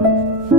うん。